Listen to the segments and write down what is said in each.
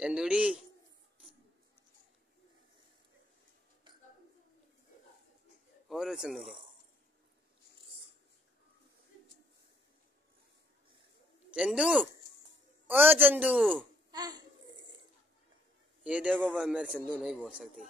चंदूड़ी। और चंदूड़ी? चंदू? ओ चंदू। ये देखो भाई मेरे चंदू नहीं बोल सकती।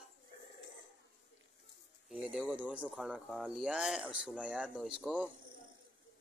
ये देखो दोस्तों, खाना खा लिया है अब सुलाया दो इसको।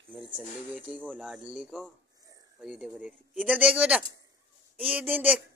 मेरी चंदी बेटी को, लाडली को। और ये देखो, देख, इधर देख बेटा, ये दिन देख।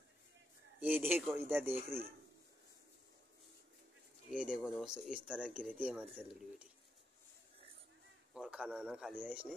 देखो इधर देख रही ये देखो दोस्तों, इस तरह की रहती है हमारी सेलिब्रिटी बेटी। और खाना ना खा लिया इसने।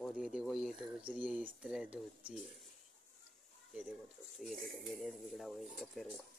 और ये देखो, ये तो रही है, इस तरह धोती है। ये देखो दोस्तों, ये देखो बैलेंस बिगड़ा हुआ है इनका पैरों का।